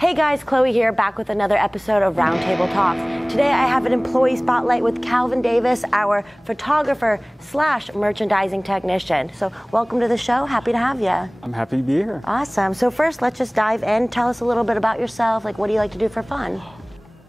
Hey guys, Chloe here, back with another episode of Roundtable Talks. Today I have an employee spotlight with Kalvin Davis, our photographer slash merchandising technician. So welcome to the show. Happy to have you. I'm happy to be here. Awesome. So first, let's just dive in. Tell us a little bit about yourself. Like, what do you like to do for fun?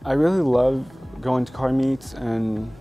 I really love going to car meets and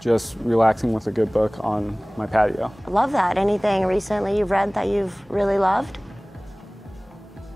just relaxing with a good book on my patio. Love that. Anything recently you've read that you've really loved?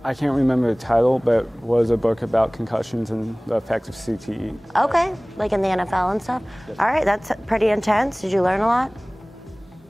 I can't remember the title, but it was a book about concussions and the effects of CTE. Okay, like in the NFL and stuff. All right, that's pretty intense. Did you learn a lot?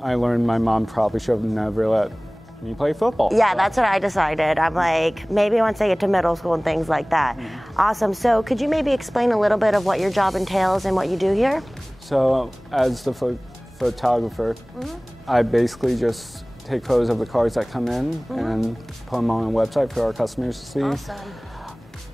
I learned my mom probably should have never let me play football. Yeah, that's what I decided. I'm like, maybe once I get to middle school and things like that. Mm-hmm. Awesome. So, could you maybe explain a little bit of what your job entails and what you do here? So, as the pho- photographer, mm-hmm. I basically just take photos of the cars that come in and put them on a website for our customers to see. Awesome.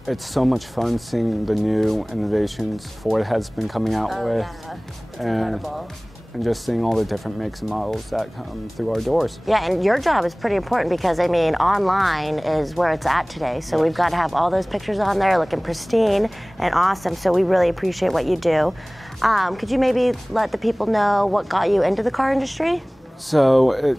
It's so much fun seeing the new innovations Ford has been coming out Oh, with, yeah. And incredible. and just seeing all the different makes and models that come through our doors. Yeah, and your job is pretty important because I mean, online is where it's at today. So we've got to have all those pictures on there looking pristine and awesome. So we really appreciate what you do. Um, could you maybe let the people know what got you into the car industry? So, it,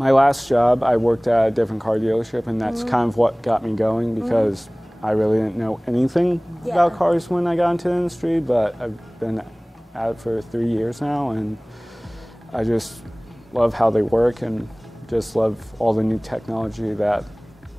my last job, I worked at a different car dealership, and that's mm-hmm. kind of what got me going mm-hmm. because I really didn't know anything Yeah. about cars when I got into the industry. But I've been at it for three years now, and I just love how they work and just love all the new technology that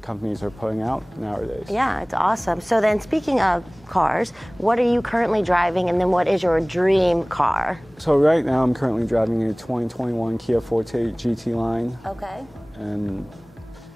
companies are putting out nowadays. Yeah, it's awesome. So then, speaking of cars, what are you currently driving, and then what is your dream car? So right now, I'm currently driving a 2021 Kia Forte GT line. Okay. and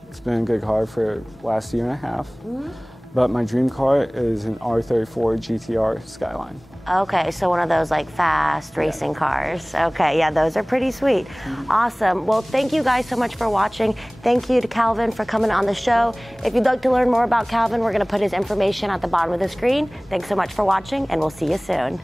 it's been a good car for last year and a half. Mm-hmm. But my dream car is an R34 GTR Skyline. Okay, so one of those like fast racing cars. Okay, yeah, those are pretty sweet. Mm-hmm. Awesome. Well, thank you guys so much for watching. Thank you to Kalvin for coming on the show. If you'd like to learn more about Kalvin, we're going to put his information at the bottom of the screen. Thanks so much for watching, and we'll see you soon.